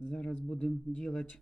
Зараз будемо робити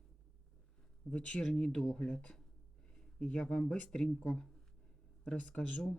вечірній догляд. І я вам бистренько розкажу,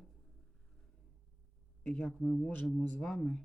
як ми можемо з вами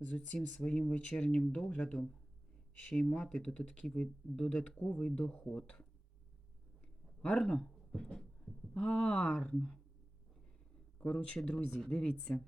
з цим своїм вечірнім доглядом ще й мати додатковий, додатковий доход. Гарно? Гарно. Коротше, друзі, дивіться.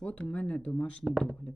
От у мене домашній догляд.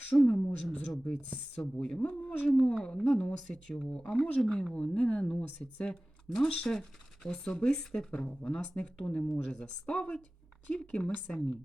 Що ми можемо зробити з собою? Ми можемо наносити його, а можемо його не наносити. Це наше особисте право. Нас ніхто не може заставити, тільки ми самі.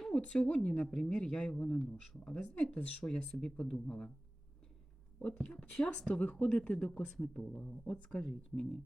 Ну, от сьогодні, наприклад, я його наношу. Але знаєте, що я собі подумала? От як часто ви ходите до косметолога? От скажіть мені.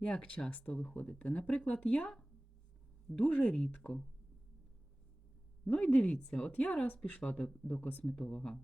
Як часто ви ходите? Наприклад, я дуже рідко. Ну і дивіться, от я раз пішла до, до косметолога.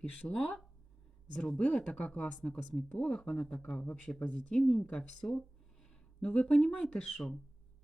Пішла, зробила така класна косметолог, вона така взагалі позитивненька, все. Ну ви розумієте що?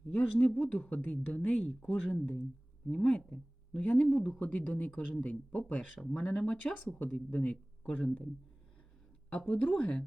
Я ж не буду ходити до неї кожен день. Понімаєте? Ну я не буду ходити до неї кожен день. По-перше, в мене нема часу ходити до неї кожен день. А по-друге,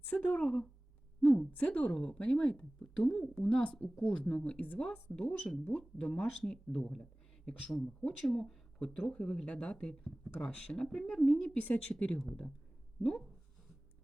це дорого. Ну, це дорого, розумієте? Тому у нас у кожного із вас должен бути домашній догляд, якщо ми хочемо хоч трохи виглядати краще. Наприклад, мені 54 года. Ну,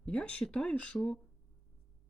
я вважаю, що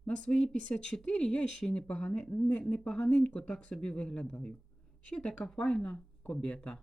на свої 54 я ще й непогане, не, непоганенько так собі виглядаю. Ще така файна кобета.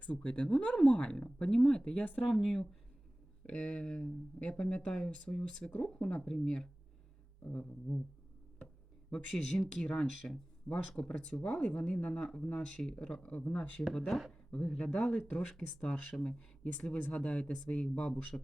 Слухайте, ну нормально, розумієте? Я сравнюю, я пам'ятаю свою свекруху, наприклад, е, Взагалі, жінки раніше важко працювали, вони на, в, нашій, в нашій годах виглядали трошки старшими. Якщо ви згадаєте своїх бабушек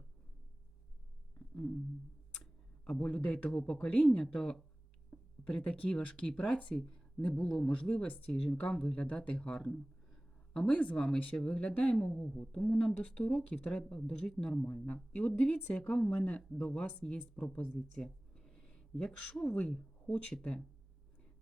або людей того покоління, то при такій важкій праці не було можливості жінкам виглядати гарно. А ми з вами ще виглядаємо гого, тому нам до 100 років треба дожити нормально. І от дивіться, яка в мене до вас є пропозиція. Якщо ви хочете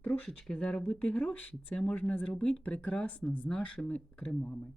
трошечки заробити гроші, це можна зробити прекрасно з нашими кремами.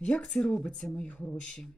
Як це робиться, мої гроші?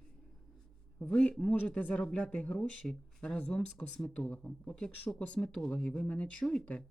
Ви можете заробляти гроші разом з косметологом. От якщо косметологи, ви мене чуєте,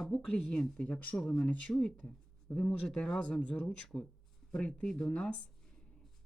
або клієнти, якщо ви мене чуєте, ви можете разом з ручкою прийти до нас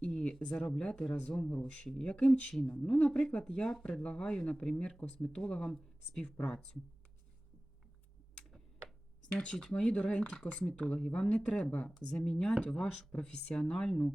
і заробляти разом гроші. Яким чином? Ну, наприклад, я предлагаю, наприклад, косметологам співпрацю. Значить, мої дорогенькі косметологи, вам не треба заміняти вашу професіональну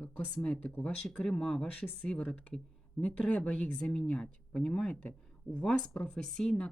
е, косметику, ваші крема, ваші сиворотки. Не треба їх заміняти. Понімаєте? У вас професійна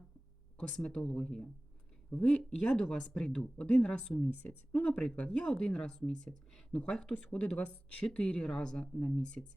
косметологія. Ви, я до вас прийду один раз у місяць. Ну, наприклад, я один раз у місяць. Ну, хай хтось ходить до вас чотири рази на місяць.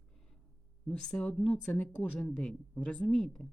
Ну, все одно це не кожен день. Ви розумієте?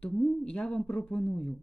Тому я вам пропоную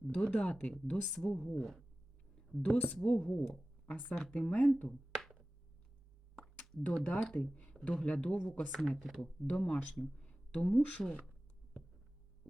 додати до свого, до свого асортименту додати доглядову косметику домашню. Тому що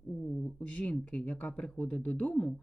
у жінки, яка приходить додому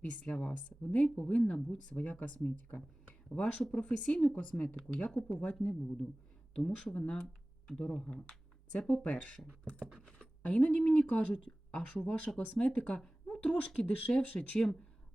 після вас, в неї повинна бути своя косметика. Вашу професійну косметику я купувати не буду, тому що вона дорога. Це по-перше. А іноді мені кажуть, а що ваша косметика ну, трошки дешевше, ніж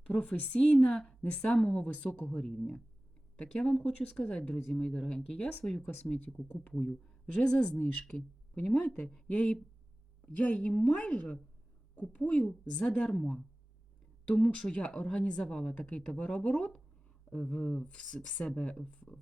професійна, не самого високого рівня. Так я вам хочу сказати, друзі мої дорогенькі, я свою косметику купую вже за знижки. Понімаєте? Я її, я її майже купую задарма. Тому що я організувала такий товарооборот в, в, в себе в, в-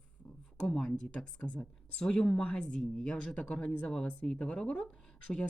команді, так сказати, в своєму магазині. Я вже так організувала свій товарооборот, що я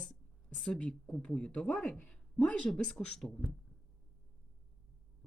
собі купую товари майже безкоштовно.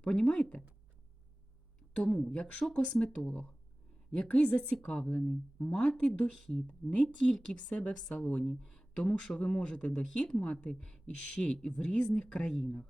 Понімаєте? Тому, якщо косметолог, який зацікавлений мати дохід не тільки в себе в салоні, тому що ви можете дохід мати іще й в різних країнах.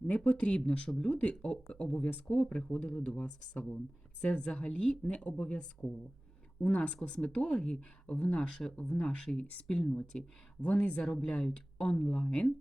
Не потрібно, щоб люди обов'язково приходили до вас в салон. Це взагалі не обов'язково. У нас косметологи в, наше, в нашій спільноті вони заробляють онлайн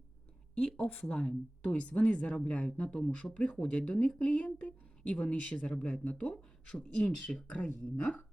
і офлайн. Тобто вони заробляють на тому, що приходять до них клієнти, і вони ще заробляють на тому, що в інших країнах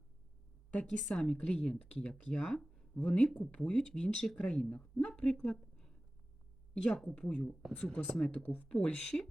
такі самі клієнтки, як я, вони купують в інших країнах. Наприклад, я купую цю косметику в Польщі,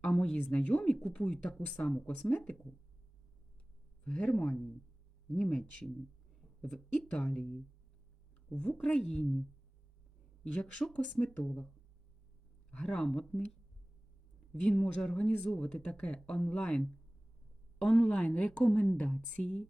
а мої знайомі купують таку саму косметику в Германії, в Німеччині, в Італії, в Україні. Якщо косметолог грамотний, він може організовувати таке онлайн, онлайн рекомендації,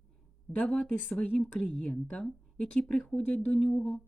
давати своїм клієнтам, які приходять до нього.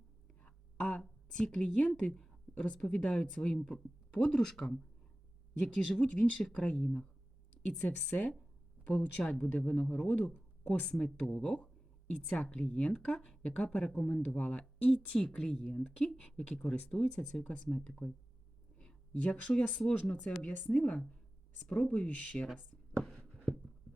А ці клієнти розповідають своїм подружкам, які живуть в інших країнах. І це все получать буде винагороду косметолог і ця клієнтка, яка порекомендувала, і ті клієнтки, які користуються цією косметикою. Якщо я сложно це об'яснила, спробую ще раз.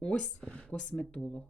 Ось косметолог.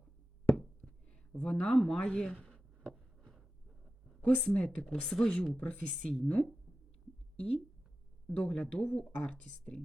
Вона має косметику свою професійну і доглядову артістрі.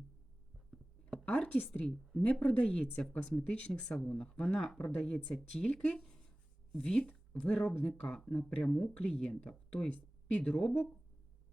Артістрі не продається в косметичних салонах. Вона продається тільки від виробника напряму клієнта. Тобто підробок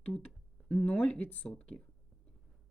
тут 0%.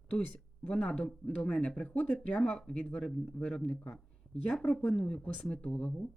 Тобто вона до, мене приходить прямо від виробника. Я пропоную косметологу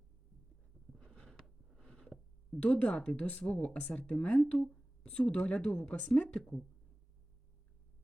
додати до свого асортименту цю доглядову косметику,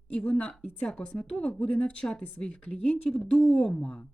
і, вона, і ця косметолог буде навчати своїх клієнтів вдома.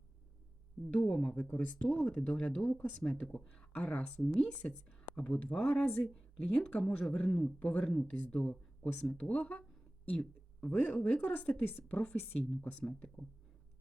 Дома використовувати доглядову косметику. А раз у місяць або два рази клієнтка може верну, повернутись до косметолога і ви, використати професійну косметику.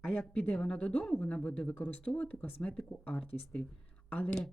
А як піде вона додому, вона буде використовувати косметику Artistry. Але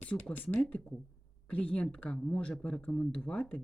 цю косметику клієнтка може порекомендувати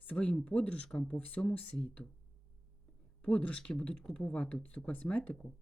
своїм подружкам по всьому світу. Подружки будуть купувати цю косметику.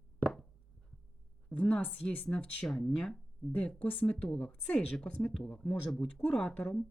В нас є навчання, де косметолог, цей же косметолог може бути куратором,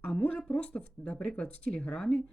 а може просто, наприклад, в Телеграмі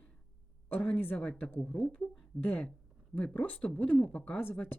організувати таку групу, де ми просто будемо показувати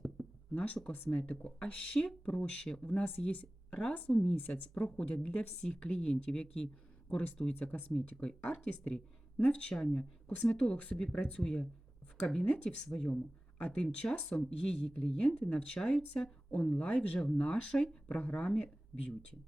нашу косметику. А ще проще, в нас є раз у місяць проходять для всіх клієнтів, які користуються косметикою Artistry, навчання. Косметолог собі працює в кабінеті в своєму, а тим часом її клієнти навчаються онлайн вже в нашій програмі б'юті.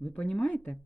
Ви розумієте,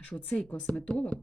що цей косметолог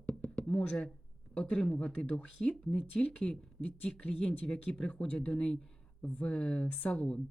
може отримувати дохід не тільки від тих клієнтів, які приходять до неї в салон.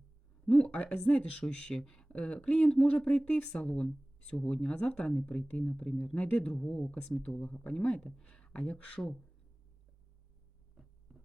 Ну, а знаєте, що ще? Е, Клієнт може прийти в салон сьогодні, а завтра не прийти, наприклад. Знайде другого косметолога, розумієте? А якщо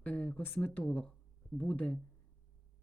е, косметолог буде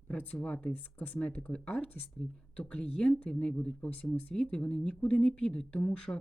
працювати з косметикою Artistry, то клієнти в неї будуть по всьому світу, і вони нікуди не підуть, тому що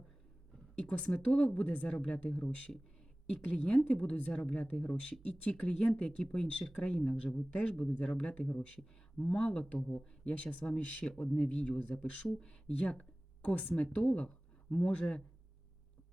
і косметолог буде заробляти гроші, і клієнти будуть заробляти гроші, і ті клієнти, які по інших країнах живуть, теж будуть заробляти гроші. Мало того, я зараз вам ще одне відео запишу, як косметолог може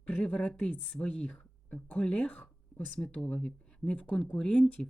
превратити своїх е, колег косметологів не в конкурентів,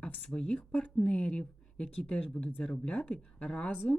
а в своїх партнерів, які теж будуть заробляти разом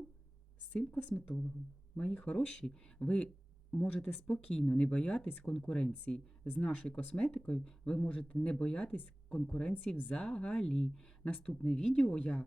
з цим косметологом. Мої хороші, ви можете спокійно не боятись конкуренції. З нашою косметикою ви можете не боятись конкуренції взагалі. Наступне відео я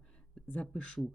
запишу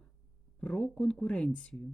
про конкуренцію.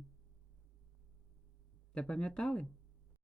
Запам'ятали?